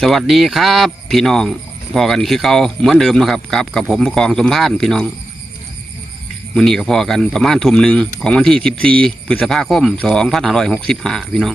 สวัสดีครับ พี่น้องพอกันคือเก่าเหมือนเดิมนะครับกับ กับผมผู้กองสมพานพี่น้องมือนี้ก็พอกันประมาณทุ่มหนึ่งของวันที่ 14พฤษภาคม2565พี่น้อง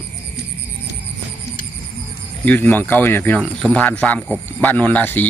อยู่หมองเก่าเนี่ยพี่น้องสมพานฟาร์มกบบ้านโนนราศี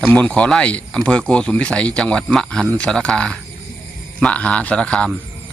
ตำบลขอไร่อำเภอโกสุมพิสัย จังหวัดมหันสารคามหาสารคาม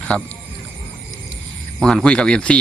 ครับมื่อกันคุยกับเอฟซี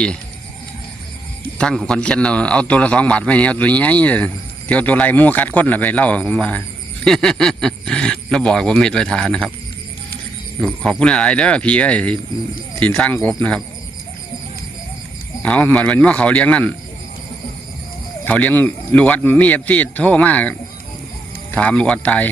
ทั้งของคนเจนเราเอาตัวละสองบาทไม่เนี่ยเอาตัวใหญ่เลยเดี๋ยวตัวไรมั่วกัดก้นน่ะไปเล่าผมว่าแล้วบอกผมเห็ดไว้ทานนะครับ ขอบคุณอะไรเด้อพี่ไอ้ยที่สร้างกบนะครับ เอาเหมือนวันเมื่อเขาเลี้ยงนั่น เขาเลี้ยงลูวัดมีเอฟซีโทรมาก ถามลูวัดตาย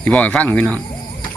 ที่บอกให้ฟังพี่น้อง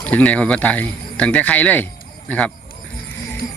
ที่ไหนคนว่าตายตั้งแต่ใครเลยนะครับ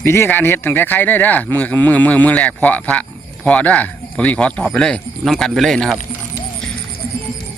วิธีการเฮ็ดตั้งแต่ใครได้เด้อมือมือมือมือแรกเพาะพระ พาะเด้ผมนี่ขอตอบไปเลยน้ำกันไปเลยนะครับ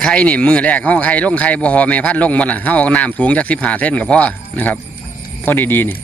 ไข่นี่มือแรกเขาเอาไข่ลงไข่บ่หอแม่พันลงมันอะเขาเอาน้ำสูงจากสิบห้าเส้นกับพ่อนะครับพ่อดีๆนี่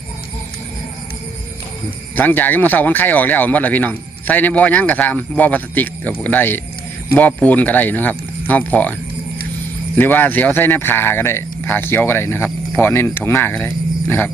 หลังจากที่มือเสามันไข่ออกแล้วหมดละพี่น้องใส่ในบ่อยังกระซามบ่อพลาสติกก็ได้บ่อปูนก็ได้นะครับเขาเพาะหรือว่าเสียวใส่ในผ่าก็ได้ผ่าเขียวก็ได้นะครับเพาะในถงหน้าก็ได้นะครับ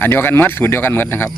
อันเดียวกันหมดสูตรเดียวกันหมดนะครับ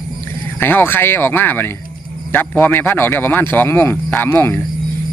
ให้เขาเอาไข่ออกมาป่ะนี่ จับพอแม่พันออกเดียวประมาณสองโมงสามโมง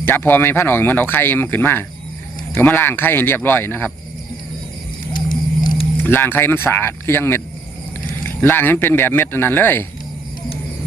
จับพอแม่พันออกเหมือนเอาไข่มันขึ้นมาเดี๋ยวมาล้างไข่ให้เรียบร้อยนะครับล้างไข่มันสะอาดคือยังเม็ดล้างให้มันเป็นแบบเม็ดนั้นเลย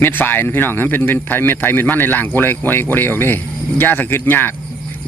เม็ดฝ่ายพี่น้องให้มันเป็นเป็นไผ่เม็ดไผ่เม็ดมันในล้างกูเลยกูเลยกูเลยออกเลยยาสะกิดยาก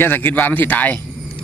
ยาสะกิดว่ามันสิตาย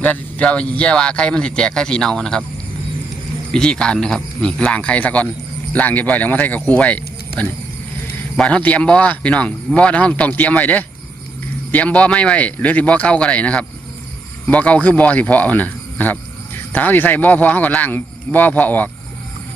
แล้วจะแย่ว่าไข่มันสิแตกไข่สีเนานะครับ วิธีการนะครับนี่ล้างไข่ซะก่อนล้างเรียบร้อยแล้วมาใส่กับคู่ไว้ปานนี้ บาดเขาเตรียมบ่อพี่น้องบ่อเขาต้องเตรียมไว้เด้เตรียมบ่อไม้ไว้หรือสิบ่อเก่าก็ได้นะครับบ่อเก่าคือบ่อสิเพาะเอานะนะครับถ้าเขาสิใส่บ่อพอเขาก็ล้างบ่อพอออก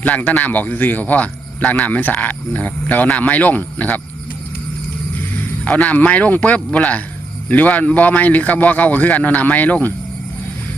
ล้างตะน้ำออกซื่อๆเขาพ่อล้างน้ำมันสะอาดนะครับแล้วเอาน้ำไม้ลงนะครับ เอาน้ำไม้ลงปุ๊บเวลาหรือว่าบ่อไม้หรือกับบ่อเก่าก็คือกันเอาน้ำไม้ลง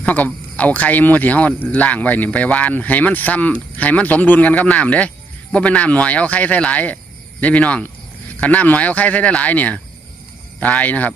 เขาก็เอาไข่มูที่เขาล้างไว้นี่ไปวาน ให้มันซ้ำให้มันสมดุลกันกับน้ำเด้บ่เป็นน้ำหน่อยเอาไข่ใส่หลาย เด้พี่น้องขันน้ำหน่อยเอาไข่ใส่ได้หลายเนี่ย ตายนะครับ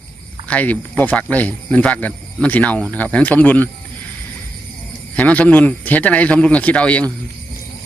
ไข่สิบ่ฟักเลย มันฟักกันมันสิเน่านะครับให้มันสมดุลให้มันสมดุลเฮ็ดจังไดสมดุลก็คิดเอาเอง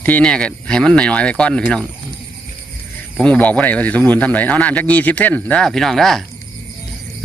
ที่แน่ก็ให้มันหน่อยๆไว้ก่อนพี่น้อง ผมก็บอกว่าไรว่าสิสมดุลทำไรเอาน้ำจากยี่สิบเส้นเด้อพี่น้องเด้อ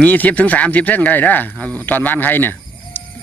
ยี่สิบถึงสามสิบเส้นก็ได้เด้อตอนบ้านใครเนี่ย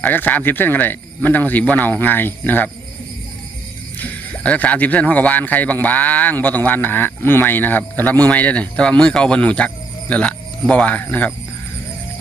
อาจากสามสิบเส้นก็ได้มันต้องสีบ่เน่าง่ายนะครับ อาสักสามสิบเส้นห้องกับวานใครบางๆบ่ต้องวานหนามือใหม่นะครับสำหรับมือใหม่ได้เนี่ยแต่ว่ามือเก่าบนหูจักเดี๋ยวละบ่วานะครับ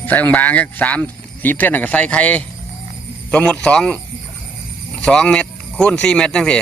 ใส่บางๆแค่สามสิบเส้นน่ะก็ใส่ไข่สมมติสองสองเม็ดคูณสี่เม็ดจังสิ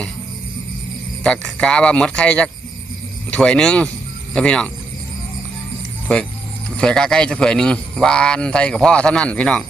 กะกาว่าหมดไข่จักถ้วยหนึ่งนะพี่น้องถ้วยถ้วยกาไก่จะถ้วยหนึ่งวานใส่กับพ่อท่านั้นพี่น้อง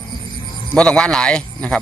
บ่ต้องวานหลายนะครับ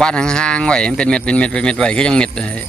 วานห่างๆไว้เป็นเม็ดเป็นเม็ดเป็นเม็ดไว้คือยังเม็ดเลย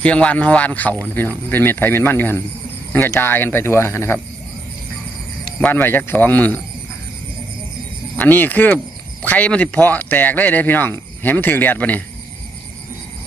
เพียงวันวานเขาพี่น้องเป็นเม็ดไผ่เม็ดมันอยู่หันมันกระจายกันไปทั่วนะครับวานไว้จักสองมืออันนี้คือไข่มันสิเพาะแตกได้เลยพี่น้อง เห็นมันถือแดดปะเนี่ย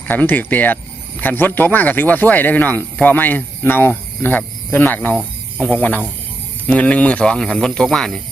ไข่มันถือแดดขันฝนตกมากก็ถือว่าช่วยได้พี่น้อง พอไม่เนานะครับเพิ่นหนักเนาของผมก็เนามือหนึ่งมือสองขันฝนตกมากนี่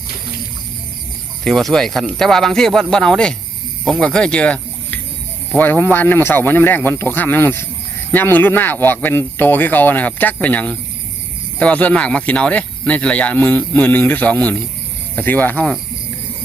ถือว่าช่วยขันแต่ว่าบางที่บ่บ่เนาดิผมก็เคยเจอพอผมวานเนี่ยมันเสาร์มันยังแรงฝนตกข้ามเนี่ยมัน ย่ามมือรุ่นมากออกเป็นโตคือเก่านะครับ จักเป็นอย่างแต่ว่าส่วนมากมักสีเนาเด้ ในระยะมือมือหนึ่งหรือสองมือนี้ก็ถือว่าเขา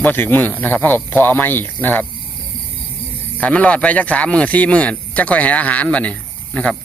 บ่ถึงมือนะครับเขาก็พอเอามาอีกนะครับขันมันรอดไปจักสามมือสี่มือจะค่อยให้อาหารบ่เนี่ยนะครับ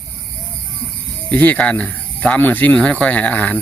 วิธีการนะสามมือสี่มือค่อยให้อาหาร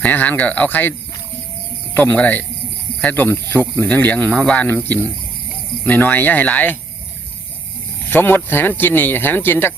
ให้อาหารก็เอาไข่ต้มก็ได้ไข่ต้มสุกหนึ่งทั้งเหลียงมาบ้านมันกินน้อยๆย่าให้หลาย สมมติให้มันกินนี่ให้มันกินจัก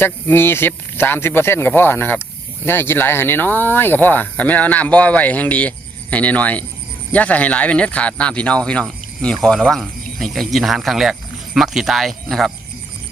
จักมีสิบสามสิบเปอร์เซ็นต์ก็พอนะครับถ้าให้กินหลายให้น้อยก็พอถ้าไม่เอาน้ำบ่อไว้แห่งดีให้น้อยๆย่าใส่ให้หลายเป็นเน็ดขาดน้ำพี่เนาพี่น้องนี่ขอระวังให้กินอาหารครั้งแรกมักสีตายนะครับ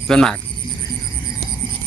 เพื่อนมาก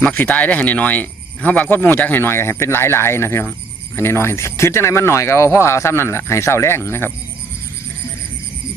มักสีตายได้ให้น้อยๆเขาบางคนมูจักให้น้อยก็ให้เป็นหลายๆนะพี่น้องให้น้อยๆคิดจังไหนมันหน่อยก็เอาพ่อเอาซ้ำนั่นแหละให้เศร้าแรงนะครับ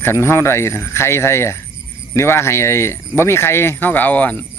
ขันเท่าไรใครใส่อะ หรือว่าให้บ่มีใครเขาก็เอา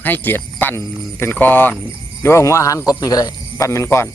ให้เกียรติปั้นเป็นก้อน หรือว่าหัวอาหารกบนี่ก็ได้ปั้นเป็นก้อน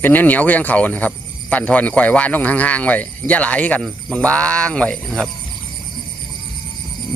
เป็นเนื้อเหนียวคือยังเขานะครับ ปั่นทอนก่อยวานลงห่างๆไว้ย่าหลายกันบางๆไว้นะครับ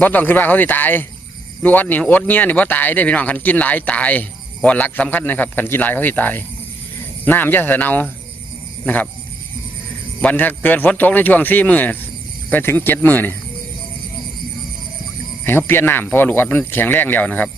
บ่ต้องคิดว่าเขาสิตายดูอดนี่อดเงี้ยนี่บ่ตายได้พี่น้องคันกินหลายตายหอดหลักสำคัญนะครับคันกินหลายเขาสิตายน้ำจะเสนานะครับ วันถ้าเกิดฝนตกในช่วงสี่มือไปถึงเจ็ดมือเนี่ย ให้เขาเปลี่ยนน้ำเพราะลูกออดมันแข็งแรงเดียวนะครับ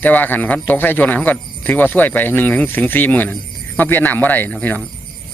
แต่ว่าขันเขาตกใส่ช่วงนั้นเขาก็ถือว่าช่วยไปหนึ่งถึงถึงสี่หมือนั้นเขาเปลี่ยนน้ำว่าไรนะพี่น้อง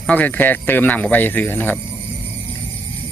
เขาแค่เติมน้ำเข้าไปซื้อนะครับ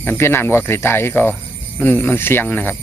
มันเปลี่ยนน้ำวัวกระตายก็มันมันเสี่ยงนะครับ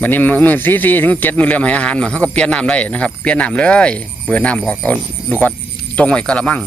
วันนี้มือสี่สี่ถึงเจ็ดมือเริ่มให้อาหารมาเขาก็เปลี่ยนน้ำได้นะครับเปลี่ยนน้ำเลยเปิดน้ำบอกเอาลูกออดตรงไว้กระมัง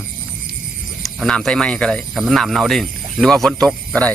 เอาน้ำใส่ไม้ก็ได้ถ้ามันน้ำเน่าดิหรือว่าฝนตกก็ได้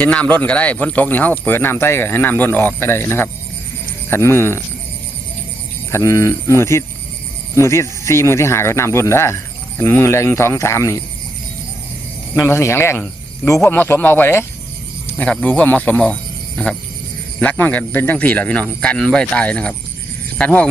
เห็นน้ำล้นก็ได้ฝนตกนี่เขาก็เปิดน้ำใส่ก็ให้น้ำล้นออกก็ได้นะครับขันมือขันมือที่มือที่สี่มือที่หาก็น้ำล้นละขันมือแรงสองสามนี่มันมาแข็งแรงดูพวกเหมาะสมเอาไปเลยนะครับ ดูพวกเหมาะสมเอานะครับรักมันกันเป็นจังสี่แหละพี่น้องกันไว้ตายนะครับการห้อง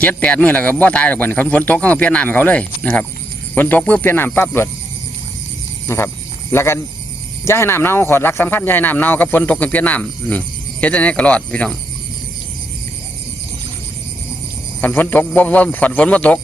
เจ็ดแปดมือแล้วก็บ่ตายหรอกวันเขาฝนตกเขาเปลี่ยนน้ำให้เขาเลยนะครับฝนตกเพื่อเปลี่ยนน้ำปั๊บเลยนะครับ แล้วก็อ ย่าให้น้ำเน่าขอดรักสำคัญย่าให้น้ำเน่ากับฝนตกกันเปียนน้ำนี่เฮ็ดจังได๋ก็รอดพี่น้องฝนฝนตกบ่บ่ฝนฝนบ่ตก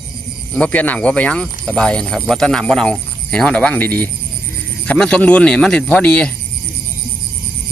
บ่เปลี่ยนน้ำก็ไปยังสบายนะครับว่าแต่น้ำบ่เน่าให้เฮาระวังดีๆคันมันสมดุลนี่มันสิพอดี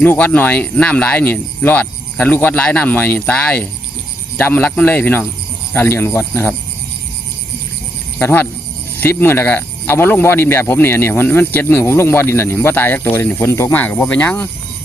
ลูกออดหน่อยน้ำหลายนี่รอดคันลูกออดหลายน้ำหน่อยนี่ตายจำรักมันเลยพี่น้องการเลี้ยงลูกอดนะครับกันฮอด สิบมือแล้วก็เอามาลงบ่อดินแบบผมเนี่ยเนี่ยมันมันเจ็ดมือผมลงบ่อดินแล้วนี่ยบ่ตายยักตัวเลยนี่ยฝนตกมากก็บ่ไปนยัง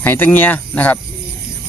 ให้ตั้งเงี้ยนะครับ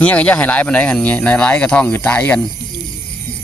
เงี้ยก็ย่าให้หลายปานกันเงี้ยหลายๆก็ท้องอยู่ตายกัน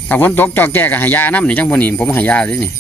ถ้าฝนตกจอกแก่ก็ให้ยาน้ำนี่จังบ่นี่ผมห้ยาเลยนี่ย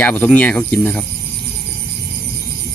ยาผสมเงี้ยเขากินนะครับ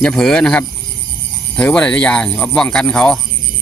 อย่าเผลอนะครับ เผลอว่าได้ยาเนี่ยเอาป้องกันเขา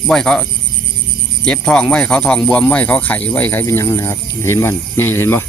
บ่ให้เขาเจ็บท้องบ่ให้เขาท้องบวมบ่ให้เขาไข้บ่ให้ไข้เป็นยังนะครับ เห็นบ่นนี่เห็นบ่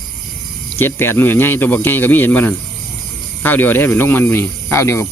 เจ็ดแปดมือใหญ่ตัวบักใหญ่ก็มีเห็นบ่นั่น ข้าวเดียวได้เป็นลงมันนี่ข้าวเดียวกับ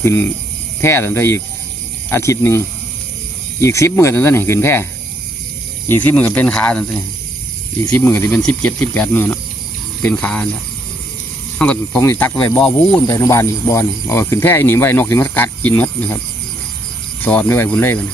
ขึ้นแพร่ตั้งแต่อีกอาทิตย์หนึ่งอีกสิบมือตั้งแต่นี่ขึ้นแพร่อีกสิบมือก็เป็นขาตั้งแต่นี่อีกสิบมือก็จะเป็นสิบเจ็ดสิบแปดมือเนาะเป็นขาเนี่ยเขาก็พงนี่ตักไปบ่อพูนไปนุบาลอีกบ่อนี่เอขึ้นแพร่หนีไว้นกที่มันกัดกินหมดนะครับสอดไม่ไว้พุ่นเล่มัน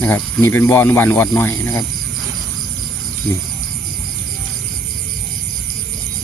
นะครับนี่เป็นบ่อนุบาลอดหน่อยนะครับนี่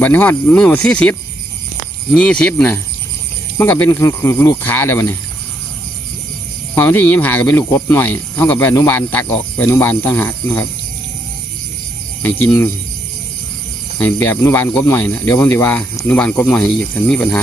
บันนี้ฮอดมือวันที่สิบ ยี่สิบนะมันก็เป็นลูกค้าแล้ววันนี้พอวันที่ยี่สิบหาก็เป็นลูกกบหน่อยเขาก็ไปอนุบาลตักออกไปอนุบาลตั้งหากนะครับ ให้กินให้แบบอนุบาลกบหน่อยนะเดี๋ยวผมจะว่าอนุบาลกบหน่อยอีกมันมีปัญหา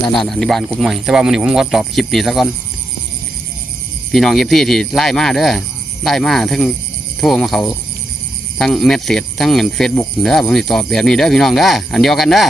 ด้านด้านอนุบาลกบหน่อยแต่ว่าวันนี้ผมก็ตอบคลิปนี้ซะก่อนพี่น้องเย็บที่ที่ไล่มาเด้อไล่มาทั้งโทรมาเขาทั้งเมสเซจทั้งเงินเฟซบุ๊กเด้อผมจะตอบแบบนี้เด้อพี่น้องเด้ออันเดียวกันเด้อ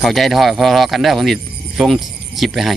เข้าใจทอพอรอกันได้ผมสิส่งคลิปไปให้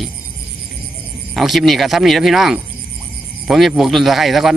เอาคลิปนี้กับซับนี่แล้วพี่น้อง ผมจะปลูกต้นตะไคร้ซะก่อน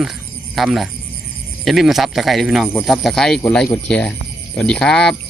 ทำล่ะอย่าลืมมาซับตะไคร้เลยพี่น้อง กดซับตะไคร้กดไลค์ กดแชร์ สวัสดีครับ